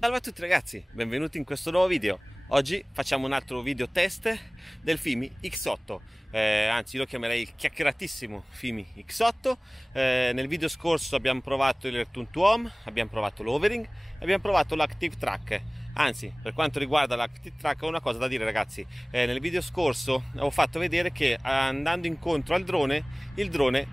Salve a tutti ragazzi, benvenuti in questo nuovo video. Oggi facciamo un altro video test del Fimi X8, eh, anzi lo chiamerei il chiacchieratissimo Fimi X8. Eh, nel video scorso abbiamo provato il Return to Home, abbiamo provato l'Overing e abbiamo provato l'Active Track. Anzi, per quanto riguarda l'Active Track ho una cosa da dire ragazzi, eh, nel video scorso ho fatto vedere che andando incontro al drone, il drone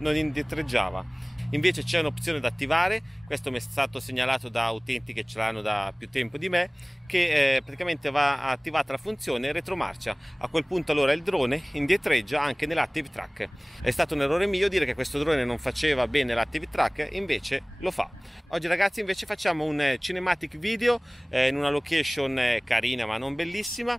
non indietreggiava invece c'è un'opzione da attivare questo mi è stato segnalato da utenti che ce l'hanno da più tempo di me che eh, praticamente va attivata la funzione retromarcia. A quel punto allora il drone indietreggia anche nell'active track. È stato un errore mio dire che questo drone non faceva bene l'active track invece lo fa. Oggi ragazzi invece facciamo un eh, cinematic video eh, in una location eh, carina ma non bellissima.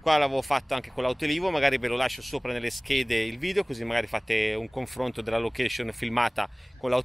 Qua l'avevo fatto anche con l'autolivo magari ve lo lascio sopra nelle schede il video così magari fate un confronto della location filmata con l'autolivo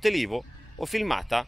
o filmata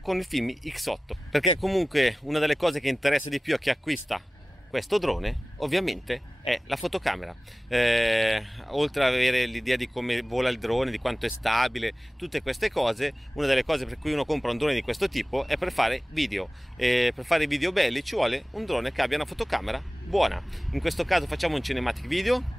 con il film X8 perché comunque una delle cose che interessa di più a chi acquista questo drone ovviamente è la fotocamera. Eh, oltre ad avere l'idea di come vola il drone di quanto è stabile tutte queste cose una delle cose per cui uno compra un drone di questo tipo è per fare video. E per fare video belli ci vuole un drone che abbia una fotocamera buona. In questo caso facciamo un cinematic video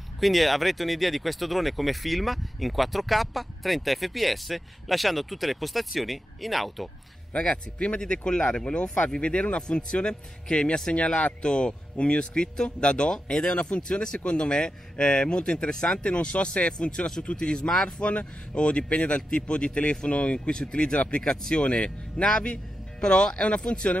quindi avrete un'idea di questo drone come filma in 4K 30 fps lasciando tutte le postazioni in auto Ragazzi, prima di decollare volevo farvi vedere una funzione che mi ha segnalato un mio iscritto da Do ed è una funzione secondo me eh, molto interessante. Non so se funziona su tutti gli smartphone o dipende dal tipo di telefono in cui si utilizza l'applicazione Navi, però è una funzione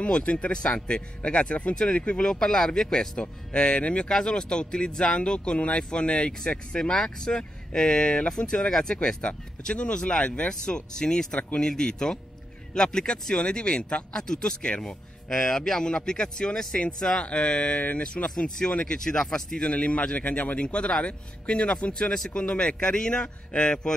molto interessante. Ragazzi la funzione di cui volevo parlarvi è questo. Eh, nel mio caso lo sto utilizzando con un iPhone XX Max. Eh, la funzione ragazzi è questa. Facendo uno slide verso sinistra con il dito l'applicazione diventa a tutto schermo. Eh, abbiamo un'applicazione senza eh, nessuna funzione che ci dà fastidio nell'immagine che andiamo ad inquadrare, quindi una funzione secondo me carina, eh, può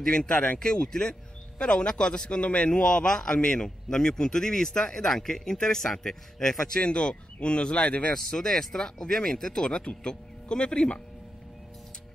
diventare anche utile, però una cosa secondo me nuova, almeno dal mio punto di vista, ed anche interessante. Eh, facendo uno slide verso destra, ovviamente torna tutto come prima.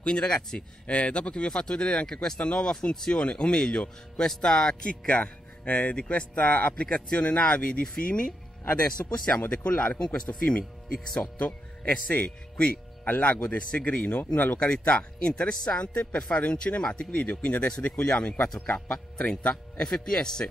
Quindi ragazzi, eh, dopo che vi ho fatto vedere anche questa nuova funzione, o meglio, questa chicca eh, di questa applicazione navi di Fimi adesso possiamo decollare con questo Fimi X8 SE qui al lago del Segrino in una località interessante per fare un cinematic video. Quindi adesso decolliamo in 4K 30 fps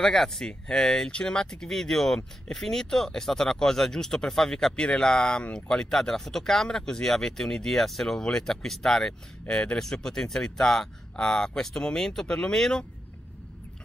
ragazzi, eh, il cinematic video è finito, è stata una cosa giusto per farvi capire la mh, qualità della fotocamera, così avete un'idea se lo volete acquistare eh, delle sue potenzialità a questo momento perlomeno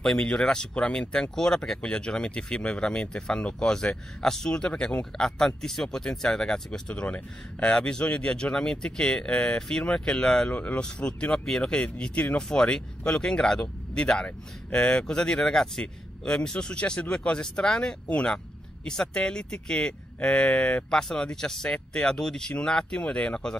poi migliorerà sicuramente ancora perché con gli aggiornamenti firmware veramente fanno cose assurde perché comunque ha tantissimo potenziale ragazzi questo drone. Eh, ha bisogno di aggiornamenti che eh, firmware che lo, lo, sfruttino appieno che gli tirino fuori quello che è in grado di dare. Eh, cosa dire ragazzi? Eh, mi sono successe due cose strane. Una i satelliti che eh, passano da 17 a 12 in un attimo ed è una cosa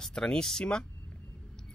stranissima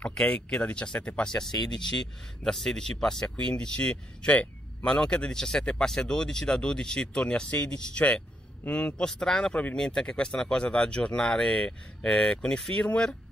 ok? Che da 17 passi a 16 da 16 passi a 15 cioè ma non che da 17 passi a 12, da 12 torni a 16, cioè un po' strana, probabilmente anche questa è una cosa da aggiornare eh, con i firmware.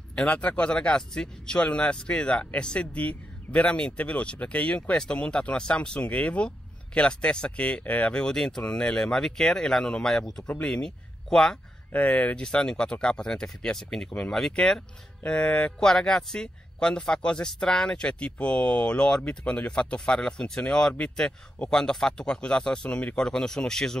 E un'altra cosa ragazzi, ci vuole una scheda SD veramente veloce perché io in questo ho montato una Samsung Evo che è la stessa che eh, avevo dentro nel Mavic Air e là non ho mai avuto problemi. Qua eh, registrando in 4K a 30 fps quindi come il Mavic Air. Eh, qua ragazzi quando fa cose strane, cioè tipo l'orbit, quando gli ho fatto fare la funzione orbit o quando ha fatto qualcos'altro, adesso non mi ricordo, quando sono sceso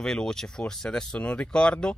veloce forse, adesso non ricordo,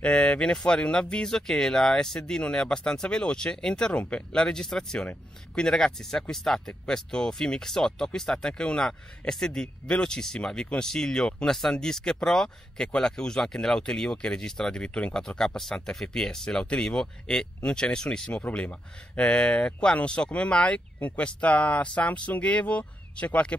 eh, viene fuori un avviso che la SD non è abbastanza veloce e interrompe la registrazione. Quindi ragazzi se acquistate questo film X8 acquistate anche una SD velocissima, vi consiglio una SanDisk Pro che è quella che uso anche nell'Autelivo che registra addirittura in 4K 60 fps l'Autelivo e non c'è nessunissimo problema. Eh, qua non so come mai con questa Samsung Evo c'è qualche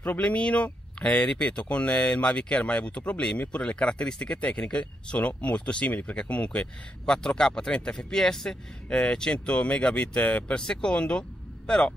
problemino eh, ripeto, con eh, il Mavic Air mai avuto problemi, eppure le caratteristiche tecniche sono molto simili perché comunque 4K 30 fps, eh, 100 megabit per secondo, però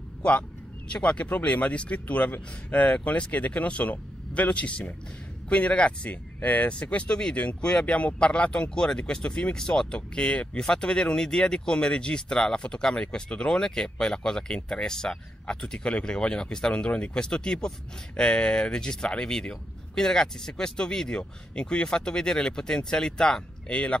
qua c'è qualche problema di scrittura eh, con le schede che non sono velocissime. Quindi ragazzi, eh, se questo video in cui abbiamo parlato ancora di questo film X8 che vi ho fatto vedere un'idea di come registra la fotocamera di questo drone, che è poi la cosa che interessa a tutti quelli che vogliono acquistare un drone di questo tipo, eh, registrare video. Quindi ragazzi, se questo video in cui vi ho fatto vedere le potenzialità e la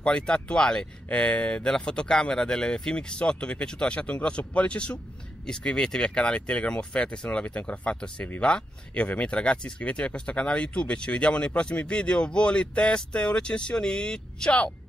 qualità attuale eh, della fotocamera del film X8 vi è piaciuto lasciate un grosso pollice su iscrivetevi al canale Telegram offerte se non l'avete ancora fatto se vi va e ovviamente ragazzi iscrivetevi a questo canale YouTube ci vediamo nei prossimi video, voli, test o recensioni. Ciao!